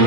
Where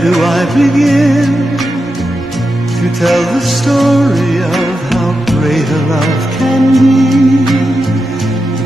do I begin to tell the story of how great a love can be?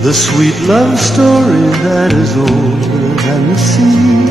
The sweet love story that is older than the sea.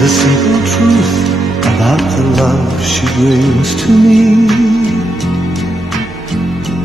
The simple truth about the love she brings to me.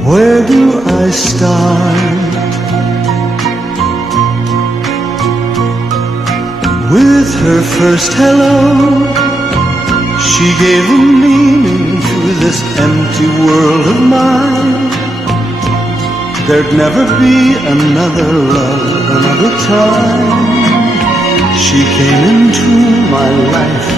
Where do I start? With her first hello, she gave a meaning to this empty world of mine. There'd never be another love, another time. She came into my life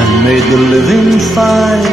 and made the living fine.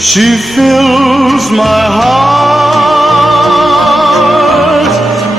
She fills my heart.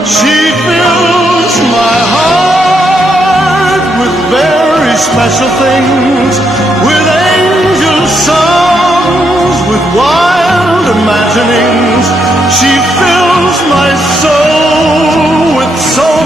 She fills my heart with very special things, with angel songs, with wild imaginings.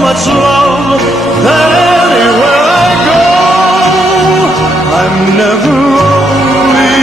Much love that anywhere I go, I'm never only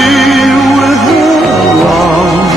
with her alone.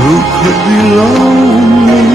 Who could be lonely?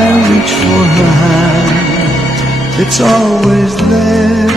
I reach for her hand. It's always there.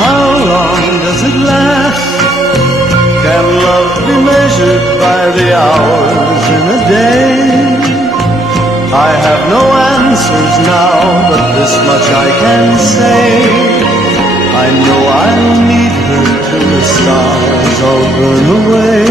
How long does it last? Love be measured by the hours in a day? I have no answers now, but this much I can say. I know I'll meet her till the stars all burn away,